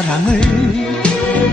사랑을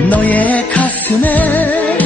너의 가슴에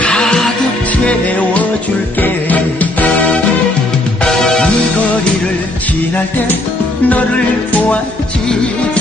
가득 채워줄게. 이 거리를 지날 때 너를 보았지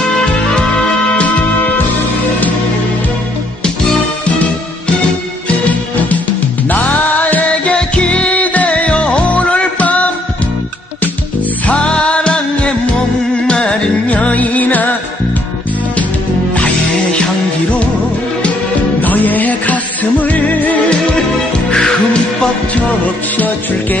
흠뻑 적셔줄게.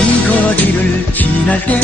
이 거리를 지날 때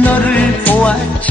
너를 보았지.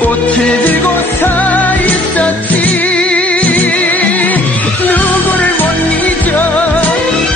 꽃을 들고 서 있었지. 누구를 못 잊어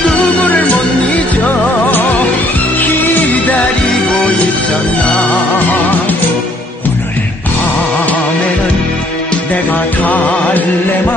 누구를 못 잊어. 기다리고 있었나. 오늘 밤에는 내가 달래마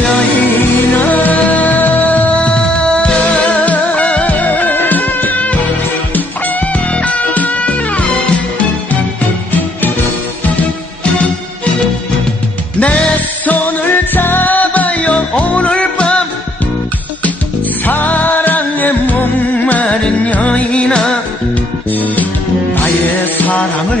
사랑을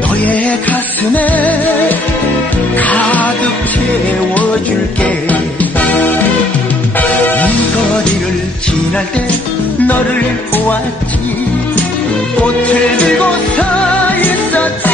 너의 가슴에 가득 채워줄게. 이 거리를 지날 때 너를 보았지. 꽃을 들고 서 있었지.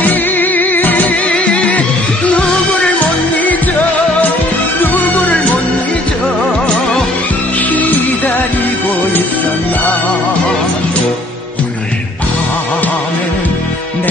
기다리고 있었나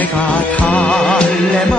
내가 달래마